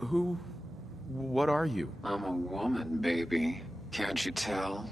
Who... what are you? I'm a woman, baby. Can't you tell?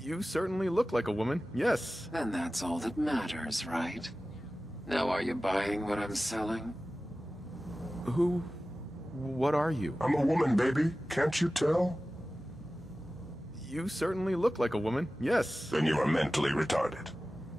You certainly look like a woman, yes. And that's all that matters, right? Now are you buying what I'm selling? Who... what are you? I'm a woman, baby. Can't you tell? You certainly look like a woman, yes. Then you are mentally retarded.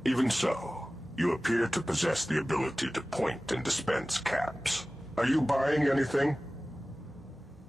Even so, you appear to possess the ability to point and dispense caps. Are you buying anything?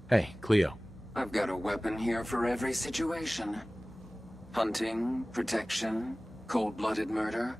Hey, Cleo. I've got a weapon here for every situation. Hunting, protection, cold-blooded murder,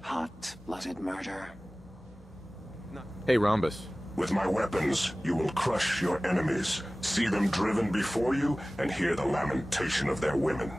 hot-blooded murder. Hey, Rhombus. With my weapons, you will crush your enemies, see them driven before you, and hear the lamentation of their women.